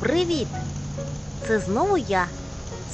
Привіт! Це знову я,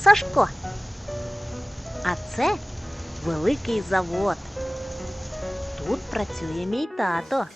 Сашко. А це великий завод. Тут працює мій тато.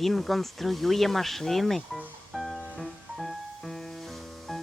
Він конструює машини.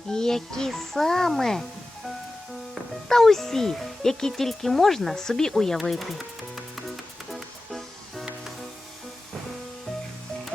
Які саме? Та усі, які тільки можна собі уявити.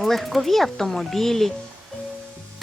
Легкові автомобілі,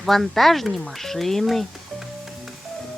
вантажні машини,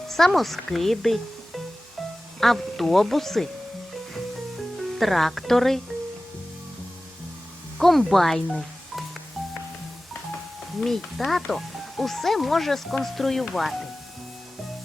самоскиди, автобуси, трактори, комбайни. Мій тато усе може сконструювати,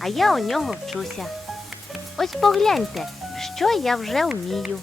а я у нього вчуся. Ось погляньте, що я вже вмію.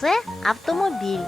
Це автомобіль.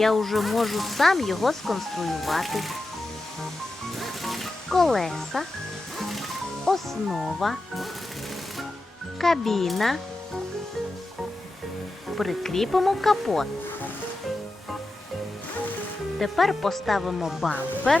Я вже можу сам його сконструювати. Колеса, основа, кабіна. Прикріпимо капот. Тепер поставимо бампер,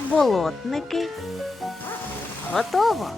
болотники. Готово.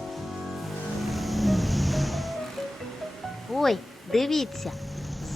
Ой, дивіться,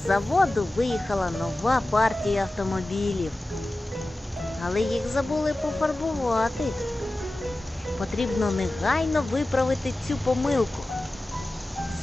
з заводу виїхала нова партія автомобілів. Але їх забули пофарбувати. Потрібно негайно виправити цю помилку.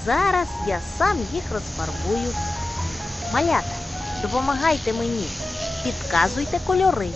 Зараз я сам їх розфарбую. Малята, допомагайте мені, підказуйте кольори.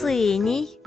Синій,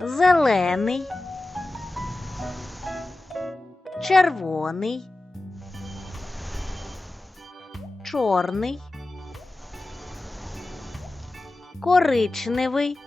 зелений, червоний, чорний, коричневий,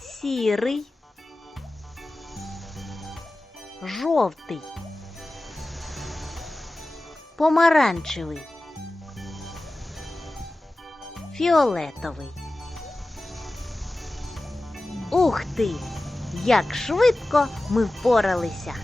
сірий, жовтий, помаранчевий, фіолетовий. Ух ти! Як швидко ми впоралися.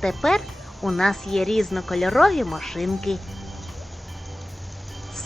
Тепер у нас є різнокольорові машинки.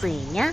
Синя,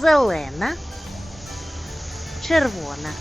зелена, червона,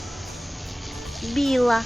біла,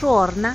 чорна,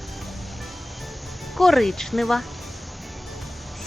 коричнева,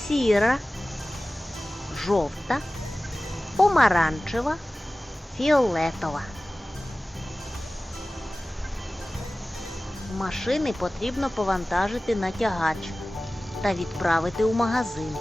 сіра, жовта, помаранчева, фіолетова. Машини потрібно повантажити на тягач та відправити у магазин.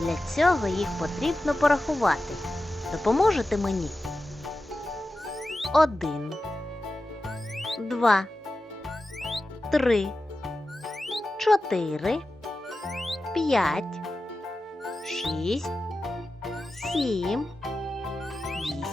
Для цього їх потрібно порахувати. Допоможете мені? Один, два, три, чотири, п'ять, шість, сім,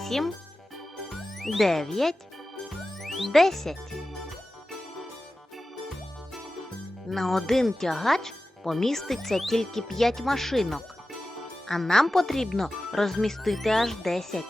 вісім, дев'ять, десять. На один тягач поміститься тільки 5 машинок, а нам потрібно розмістити аж 10.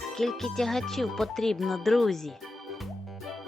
Скільки тягачів потрібно, друзі?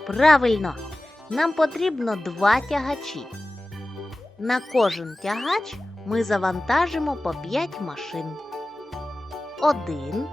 Правильно, нам потрібно два тягачі. На кожен тягач ми завантажимо по 5 машин. Один,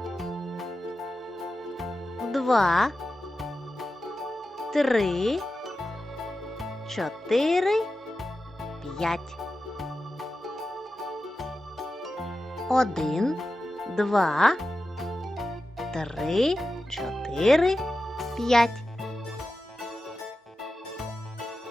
два, три чотири, п'ять. Один, два, три, чотири, п'ять.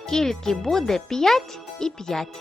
Скільки буде п'ять і п'ять?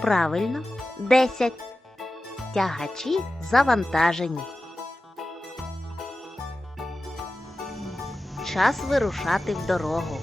Правильно, десять. Тягачі завантажені. Час вирушати в дорогу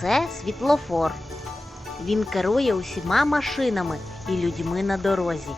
це світлофор. Він керує усіма машинами і людьми на дорозі.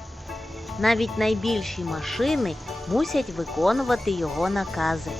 Навіть найбільші машини мусять виконувати його накази.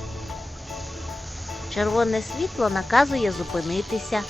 Червоне світло наказує зупинитися.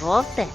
Жовте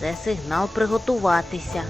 це сигнал приготуватися.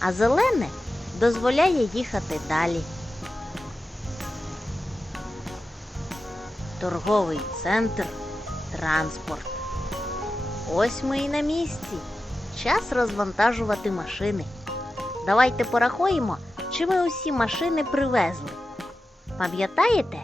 А зелене дозволяє їхати далі. Торговий центр, транспорт. Ось ми і на місці. Час розвантажувати машини. Давайте порахуємо, чи ми усі машини привезли. Пам'ятаєте,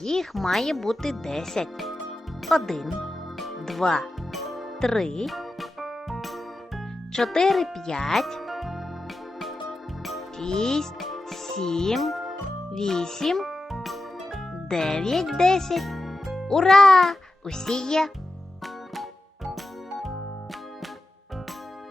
їх має бути 10. Один, два, три, чотири, п'ять, шість, сім, вісім, дев'ять, десять. Ура! Усі є.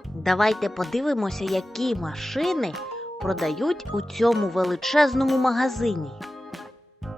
Давайте подивимося, які машини продають у цьому величезному магазині.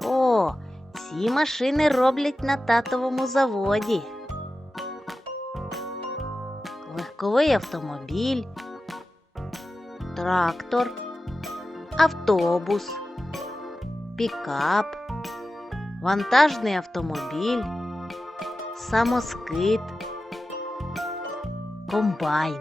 О, ці машини роблять на татовому заводі. Легковий автомобіль, трактор, автобус, пікап, вантажний автомобіль, самоскид, комбайн.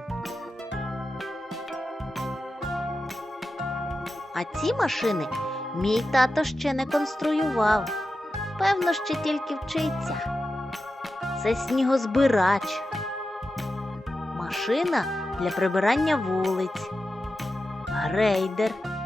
А ці машини мій тато ще не конструював. Певно, ще тільки вчиться. Це снігозбирач. Машина для прибирання вулиць. Грейдер.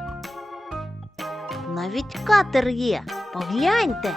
Навіть катер є. Погляньте.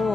О,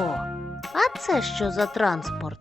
а це що за транспорт?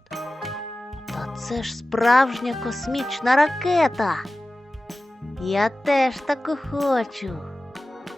Та це ж справжня космічна ракета. Я теж таку хочу.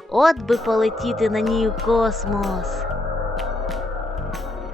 От би полетіти на ній у космос.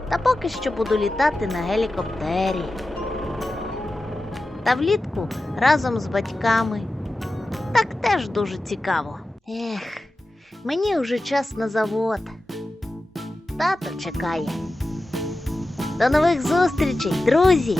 Та поки що буду літати на гелікоптері. Та влітку разом з батьками. Так теж дуже цікаво. Ех, мені вже час на завод. Тато чекає. До нових зустрічей, друзі!